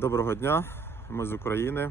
Доброго дня, ми з України.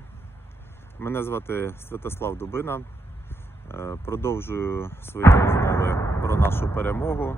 Мене звати Святослав Дубина. Е, Продовжую свої розмови про нашу перемогу,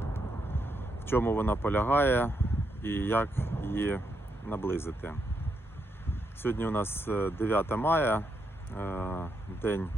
в чому вона полягає і як її наблизити. Сьогодні у нас е, 9 мая, е, день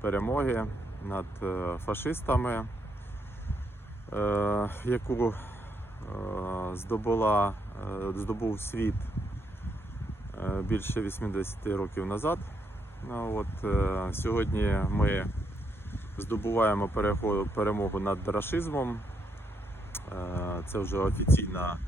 перемоги над е, фашистами, е, яку е, здобула, е, здобув світ е, більше 80 років назад. Ну, от, е, сьогодні ми здобуваємо перемогу над рашизмом. Е, Це вже офіційна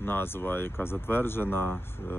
назва, яка затверджена, е,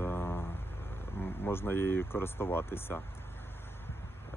можна її користуватися.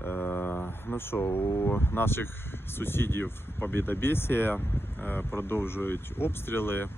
Е, Ну що, у наших сусідів Побєдобєсія е, продовжують обстріли.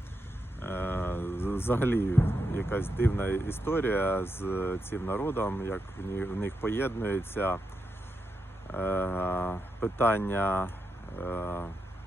Е, Взагалі якась дивна історія з цим народом, як в них поєднується е, питання е,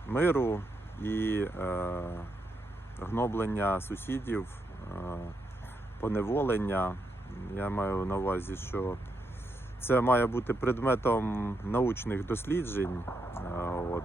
миру і гноблення сусідів, поневолення. Я маю на увазі, що це має бути предметом научних досліджень. От.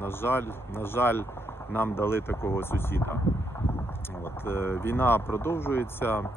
На жаль, на жаль, нам дали такого сусіда. От, е, війна продовжується.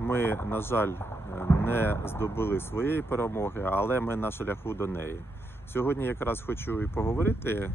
Ми, на жаль, е, не здобули своєї перемоги, але ми на шляху до неї. Сьогодні якраз хочу і поговорити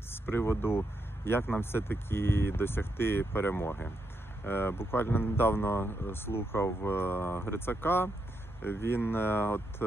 з приводу, як нам все-таки досягти перемоги. Е, Буквально недавно слухав Грицака. Він от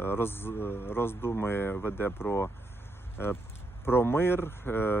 роз, роздуми веде про, про мир,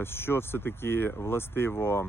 що все-таки властиво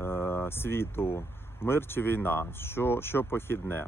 е, світу, мир чи війна, що, що похідне.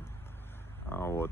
От.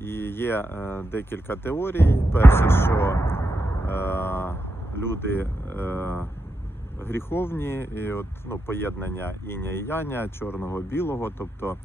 І є е, декілька теорій. Перше, що е, люди е, гріховні, і от, ну, поєднання іня і яня, чорного білого, тобто,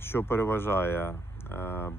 що переважає е,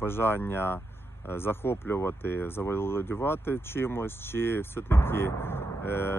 бажання е, захоплювати, заволодювати чимось, чи все-таки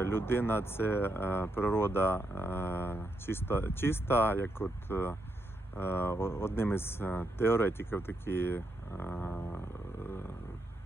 людина це е, природа е, чиста, чиста, як от е, е, одним із е, теоретиків такі е,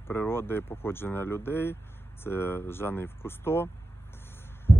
природи походження людей, це Жанив Кусто.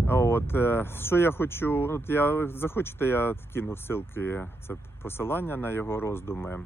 От, е, що я хочу, от я захочете, я кину ссылки, це посилання на його роздуми.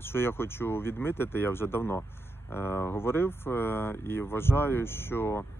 Що я хочу відмітити, я вже давно е, говорив е, і вважаю, що е,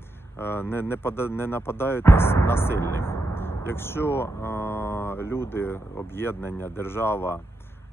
не, не, пада- не нападають на, на сильних. Якщо е, люди, об'єднання, держава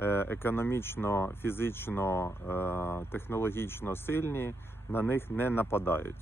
е, економічно, фізично, е, технологічно сильні, на них не нападають.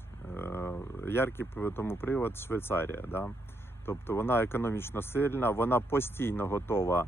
Е, Яркий тому привод Швейцарія. Да? Тобто вона економічно сильна, вона постійно готова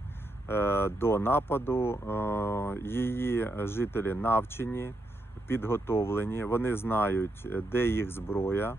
е, до нападу. Е, Її жителі навчені, підготовлені, вони знають, е, де їх зброя,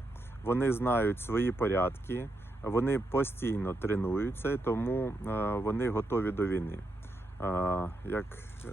вони знають свої порядки, вони постійно тренуються, тому е, вони готові до війни. Е, Як е,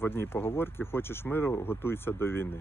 в одній поговорці, хочеш миру, готуйся до війни.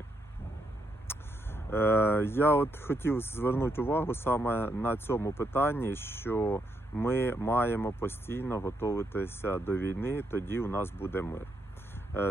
Я от хотів звернути увагу саме на цьому питанні, що ми маємо постійно готуватися до війни, тоді у нас буде мир.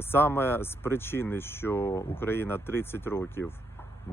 Саме з причини, що Україна 30 років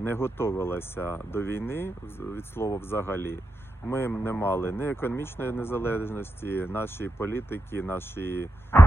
не готувалася до війни від слова взагалі, ми не мали ні економічної незалежності, наші політики, наші е,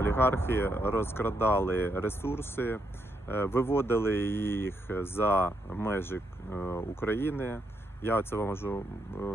олігархи розкрадали ресурси, е, виводили їх за межі е, України. Я це вам можу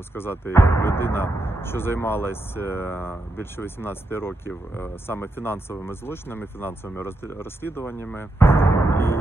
сказати як людина, що займалась е, більше 18 років е, саме фінансовими злочинами, фінансовими розслідуваннями.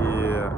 І е,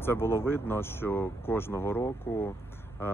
це було видно, що кожного року е,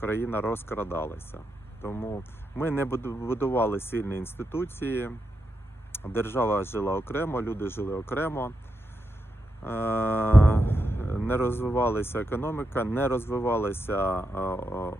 країна розкрадалася. Тому ми не будували сильні інституції. Держава жила окремо, люди жили окремо. Е, Не розвивалася економіка, не розвивалася е,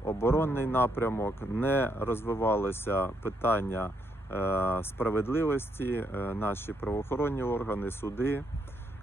оборонний напрямок, не розвивалося питання справедливості, наші правоохоронні органи, суди.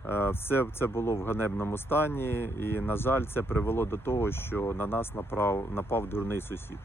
Е, Все це було в ганебному стані, і, на жаль, це привело до того, що на нас напав, напав дурний сусід.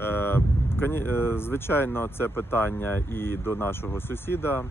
Е, е, Звичайно, це питання і до нашого сусіда.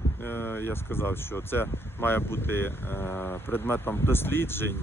Я сказав, що це має бути предметом досліджень.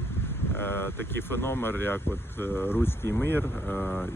е, Такий феномен, як от руський мир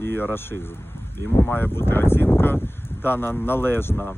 і рашизм. Йому має бути оцінка дана належна.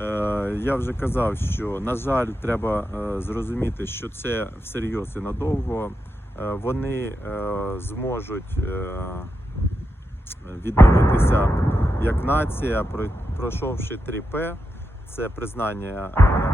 Е, Я вже казав, що на жаль, треба е, зрозуміти, що це всерйоз і надовго. Е, Вони зможуть відновитися як нація, пройшовши 3П. Це признання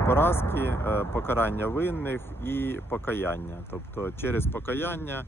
поразки, покарання винних і покаяння. Тобто через покаяння,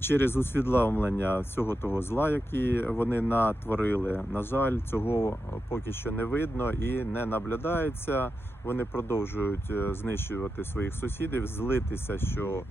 через усвідомлення всього того зла, який вони натворили. На жаль, цього поки що не видно і не наблюдається. Вони продовжують е, знищувати своїх сусідів, злитися, що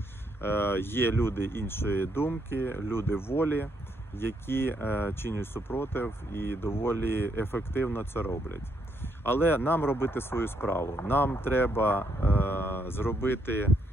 е, є люди іншої думки, люди волі, які е, чинять супротив і доволі ефективно це роблять. Але нам робити свою справу. Нам треба е, зробити е,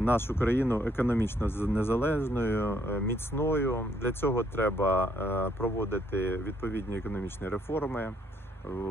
нашу країну економічно незалежною, е, міцною. Для цього треба е, проводити відповідні економічні реформи. Е,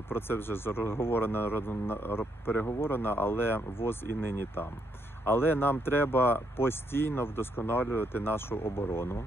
Про це вже говорено, переговорено, але ВОЗ і нині там. Але нам треба постійно вдосконалювати нашу оборону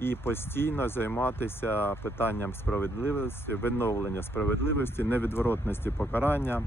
і постійно займатися питанням справедливості, відновлення справедливості, невідворотності покарання,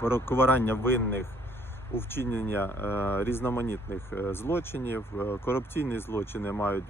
покарання винних у вчинення е, різноманітних е, злочинів. Е, Корупційні злочини мають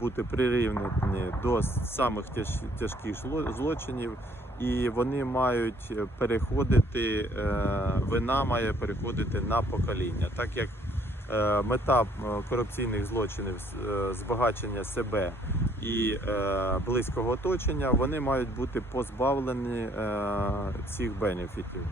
бути прирівняні до самих тяжких зло- злочинів, і вони мають переходити, вина має переходити на покоління, так як мета корупційних злочинів збагачення себе і близького оточення, вони мають бути позбавлені е, цих бенефітів.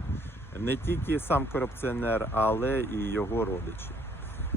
Не тільки сам корупціонер, але і його родичі.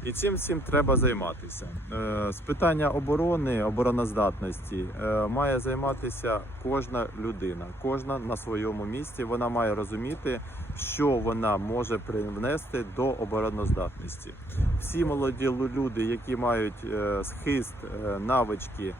І цим всім треба займатися. Е, З питання оборони, обороноздатності е, має займатися кожна людина, кожна на своєму місці. Вона має розуміти, що вона може привнести до обороноздатності. Всі молоді люди, які мають е, схист, навички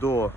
до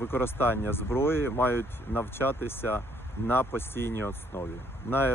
використання зброї, мають навчатися на постійній основі.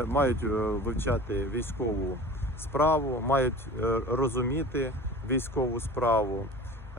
Мають е, вивчати військову справу, мають е, розуміти військову справу.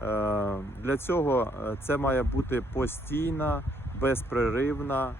Е, Для цього це має бути постійна, безпреривна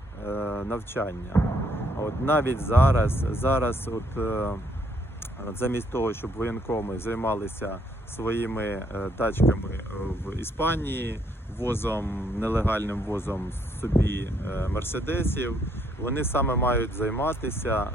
навчання. От навіть зараз, зараз, от замість того, щоб воєнкоми займалися своїми тачками е, в Іспанії, возом нелегальним возом собі е, мерседесів, вони саме мають займатися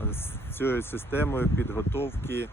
цією системою підготовки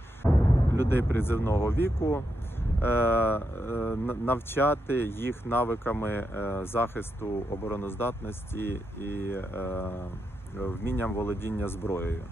людей призивного віку, е, е, на- навчати їх навиками захисту обороноздатності і вмінням володіння зброєю.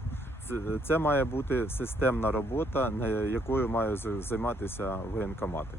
Це, має бути системна робота, якою мають займатися воєнкомати.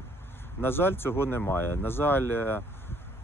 На жаль, цього немає. На жаль, е,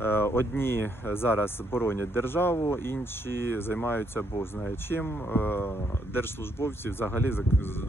е, одні зараз боронять державу, інші займаються Бог знає чим. Е, Держслужбовці взагалі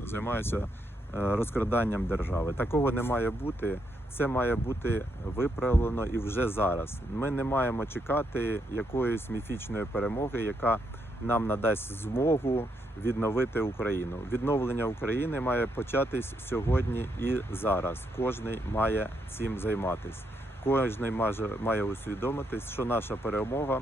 займаються розкраданням держави. Такого не має бути. Це має бути виправлено і вже зараз. Ми не маємо чекати якоїсь міфічної перемоги, яка нам надасть змогу відновити Україну. Відновлення України має початись сьогодні і зараз. Кожний має цим займатися. Кожний має, усвідомитись, що наша перемога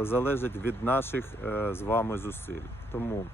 залежить від наших е, з вами зусиль. Тому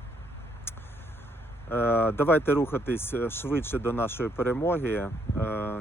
давайте рухатись е, швидше до нашої перемоги. Е,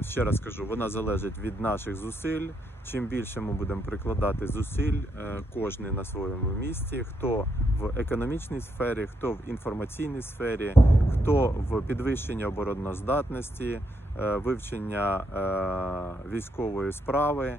ще раз кажу, вона залежить від наших зусиль. Чим більше ми будемо прикладати зусиль, е, кожний на своєму місці, хто в економічній сфері, хто в інформаційній сфері, хто в підвищенні обороноздатності, е, вивчення е, військової справи, е,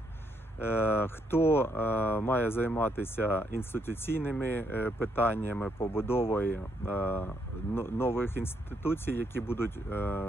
хто е, має займатися інституційними е, питаннями, побудовою е, нових інституцій, які будуть е,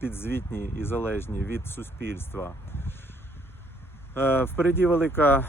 підзвітні і залежні від суспільства. Е, Впереді велика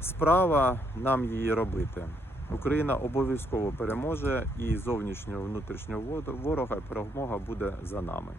справа нам її робити. Україна обов'язково переможе і зовнішнього внутрішнього ворога перемога буде за нами.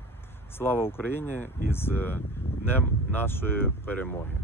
Слава Україні і з Днем нашої перемоги!